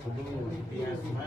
ठुलो इतिहासमा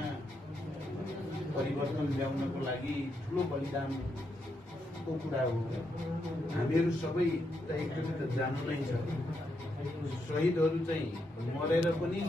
परिवर्तन ल्याउनको लागि ठुलो बलिदानको कुरा हो? हामीहरू सबै त एकचोटि त जानु नै छ। शहीदहरू चाहिँ मरेर पनि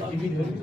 जीवित हुन्छ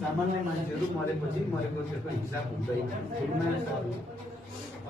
सामान्य मान्छेहरू मरेपछि मरेको त्यसको हिसाब हुँदैन।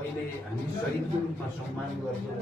अहिले हामी शहीदको रूपमा सम्मान गर्छौँ।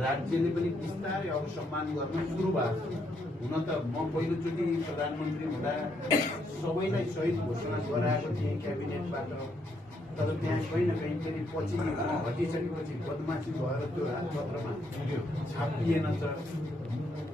राज्यले पनि बिस्तारै अब सम्मान गर्न सुरु भएको छ। हुन त म पहिलोचोटि प्रधानमन्त्री हुँदा सबैलाई शहीद घोषणा गराएको थिएँ क्याबिनेटबाट। तर त्यहाँ कहीँ न कहीँ फेरि पछि हटिसकेपछि बदमासी भएर त्यो राजपत्रमा छापिएन छ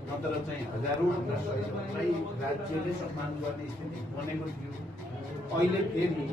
नत्र चाहिँ हजारौँ शहीदहरूलाई राज्यले सम्मान गर्ने स्थिति बनेको थियो। अहिले फेरि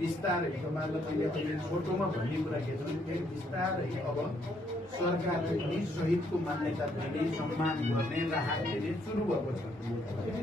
बिस्तारै तपाईँहरूलाई मैले अहिले छोटोमा भन्ने कुरा के छ भने फेरि बिस्तारै अब सरकारले पनि शहीदको मान्यता दिने सम्मान गर्ने राहत दिने सुरु भएको छ।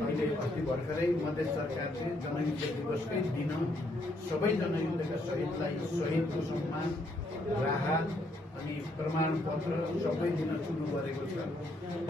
अहिले अस्ति भर्खरै मधेस सरकारले जनयुद्ध दिवसकै दिन सबै जनयुद्धका शहीदलाई शहीदको सम्मान राहत अनि प्रमाणपत्र सबै दिन सुरु गरेको छ।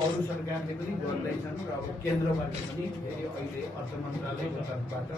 अरू सरकारले पनि गर्दैछन् र अब केन्द्रबाट पनि फेरि अहिले अर्थ मन्त्रालयको तर्फबाट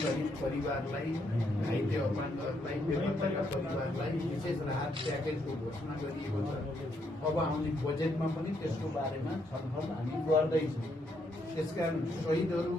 शहीद परिवारलाई घाइते अपाङ्गहरूलाई बेपत्ताका परिवारलाई विशेष राहत प्याकेजको घोषणा गरिएको छ। अब आउने बजेटमा पनि त्यसको बारेमा छलफल हामी गर्दैछौँ। त्यसकारण शहीदहरू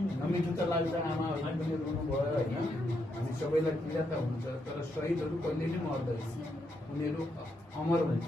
नमिठो त लाग्छ आमाहरूलाई पनि रुनु भयो होइन। हामी सबैलाई पीडा त हुन्छ तर शहीदहरू कहिले नै मर्दैन। उनीहरू अमर हुन्छ।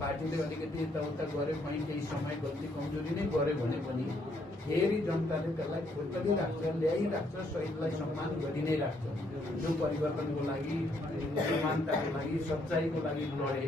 पार्टीले अलिकति यताउता गऱ्यो कहीँ केही समय गल्ती कमजोरी नै गऱ्यो भने पनि फेरि जनताले त्यसलाई खोतलिराख्छ ल्याइराख्छ शहीदलाई सम्मान गरि नै राख्छ। जो परिवर्तनको लागि समानताको लागि सच्चाइको लागि लडे।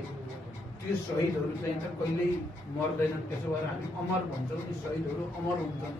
त्यो शहीदहरू चाहिँ कहिल्यै मर्दैनन्। त्यसो भएर हामी अमर भन्छौँ। ती शहीदहरू अमर हुन्छन्।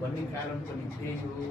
भन्ने कारण पनि त्यही हो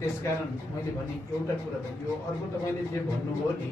त्यसकारण मैले भने एउटा कुरा त यो अर्को तपाईँले जे भन्नुभयो नि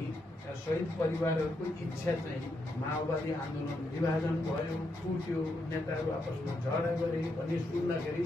शहीद परिवारहरूको इच्छा चाहिँ माओवादी आन्दोलन विभाजन भयो टुट्यो नेताहरू आपसमा झगडा गरे भन्ने सुन्दाखेरि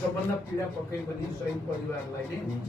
सबभन्दा पीडा पक्कै पनि शहीद परिवारलाई नै हुन्छ।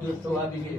त्यो स्वाभाविकै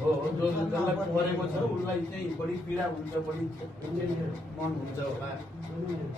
हो जो जसलाई परेको छ उसलाई चाहिँ बढी पीडा हुन्छ बढी मन हुन्छ होला।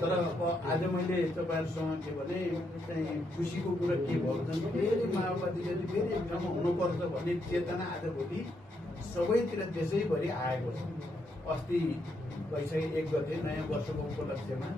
तर अब आज मैले तपाईँहरूसँग के भने चाहिँ खुसीको कुरा के भयो भने फेरि माओवादी यदि फेरि एक ठाउँमा हुनुपर्छ भन्ने चेतना आजभोलि सबैतिर देशैभरि आएको छ। अस्ति वैशाख एक गते नयाँ वर्षको उपलक्ष्यमा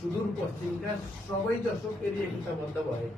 सुदूरपश्चिमका सबै जसो फेरि एकताबद्ध भए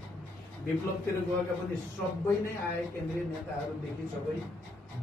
विप्लवतिर गएका पनि सबै नै आए केन्द्रीय नेताहरूदेखि सबै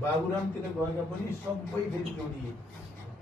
बाबुरामतिर गएका पनि सबै फेरि जोडिए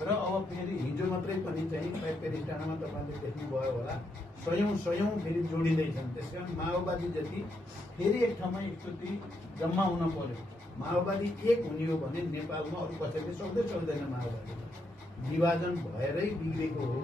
र अब फेरि हिजो मात्रै पनि चाहिँ पेरिस डाँडामा तपाईँले देख्नुभयो होला सयौँ सयौँ फेरि जोडिँदैछन्। त्यस कारण माओवादी जति फेरि एक ठाउँमा एकचोटि जम्मा हुन पर्यो माओवादी एक हुने हो भने नेपालमा अरू कसैले सक्दै सक्दैन माओवादी। विभाजन भएरै बिग्रेको हो।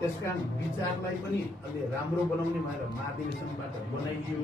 त्यसकारण विचारलाई पनि अलि राम्रो बनाउने भएर महाधिवेशनबाट बनाइयो।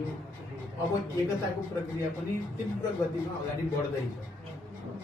अब एकताको प्रक्रिया पनि तीव्र गतिमा अगाडि बढ्दैछ।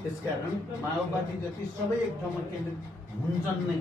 त्यसकारण माओवादी जति सबै एक ठाउँमा केन्द्रित हुन्छन् नै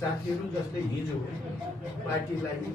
साथीहरू जसले हिजो पार्टीलाई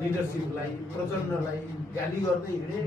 लिडरसिपलाई प्रचण्डलाई गाली गर्दै हिँडे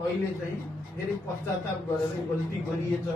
अहिले चाहिँ फेरि पश्चाताप गरेर गल्ती गरिएछ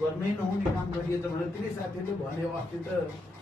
गर्नै नहुने काम गरिएछ भनेर तिनै साथीहरूले भन्यो अस्ति त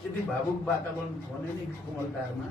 यति भावुक वातावरण भन्यो नि कुमलटारमा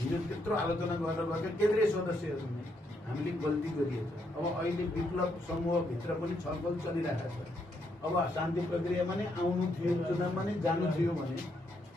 हिजो त्यत्रो आलोचना गरेर गएको केन्द्रीय सदस्यहरूले हामीले गल्ती गरिएछ। अब अहिले विप्लव समूहभित्र पनि छलफल चलिरहेको छ। अब शान्ति प्रक्रियामा नै आउनु थियो चुनावमा नै जानु थियो भने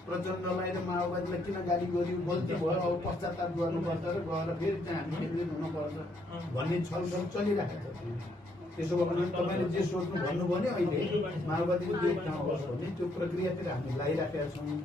प्रचण्डलाई र माओवादीलाई किन गाली गरियो गल्ती भयो अब पश्चाताप गर्नुपर्छ र गएर फेरि चाहिँ हामी हुनुपर्छ भन्ने छलफल चलिरहेको छ। त्यसो भने तपाईँले जे सोच्नु भन्नुभयो भने अहिले माओवादीको जे ठाउँ होस् भने त्यो प्रक्रियातिर हामी लगाइराखेका छौँ।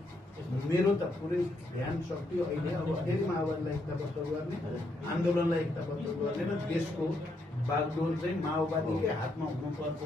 मेरो त पुरै ध्यान शक्ति अहिले अब फेरि माओवादीलाई एकताबद्ध गर्ने आन्दोलनलाई एकताबद्ध गर्ने र देशको बागडोर चाहिँ माओवादीकै हातमा हुनुपर्छ।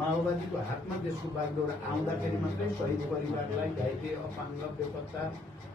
माओवादीको हातमा देशको बागडोर आउँदाखेरि मात्रै शहीद परिवारलाई घाइते अपाङ्ग बेपत्ता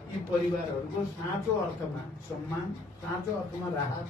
यी परिवारहरूको साँचो अर्थमा सम्मान साँचो अर्थमा राहत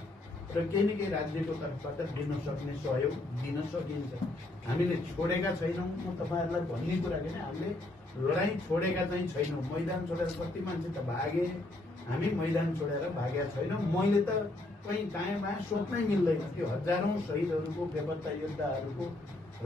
र केही न केही राज्यको तर्फबाट दिन सक्ने सहयोग दिन सकिन्छ। हामीले छोडेका छैनौँ। म तपाईँहरूलाई भन्ने कुरा के हामीले लडाइँ छोडेका चाहिँ छैनौँ। मैदान छोडेर कति मान्छे त भागे। हामी मैदान छोडेर भागेका छैनौँ। मैले त कहीँ दायाँ बायाँ सोच्नै मिल्दैन। त्यो हजारौँ शहीदहरूको बेपत्ता योद्धाहरूको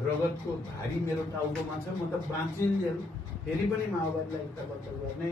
रगतको भारी मेरो टाउकोमा छ म त बाँचिन्जेल फेरि पनि माओवादीलाई एकताबद्ध गर्ने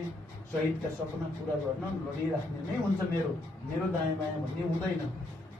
शहीदका सपना पुरा गर्न लडिराख्ने नै हुन्छ मेरो मेरो दायाँ बायाँ भन्ने हुँदैन।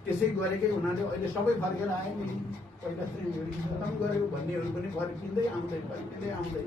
त्यसै गरेकै हुनाले अहिले सबै फर्केर आए नि। पहिला चाहिँ खतम गऱ्यो भन्नेहरू पनि फर्किँदै आउँदै फर्किँदै आउँदै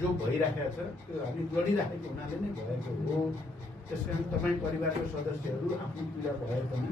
जो भइराखेको छ त्यो हामी लडिराखेको हुनाले नै भएको हो। त्यस कारण तपाईँ परिवारको सदस्यहरू आफ्नो पीडा भए पनि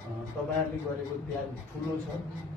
तपाईँहरूले गरेको त्याग ठुलो छ।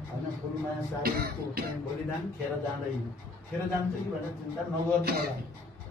होइन सारीको चाहिँ बलिदान खेर जाँदैन। खेर जान्छ कि भनेर चिन्ता नगर्नु होला।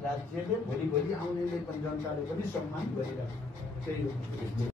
राज्यले भोलि भोलि आउनेले पनि जनताले पनि सम्मान गरिरहेको त्यही हो।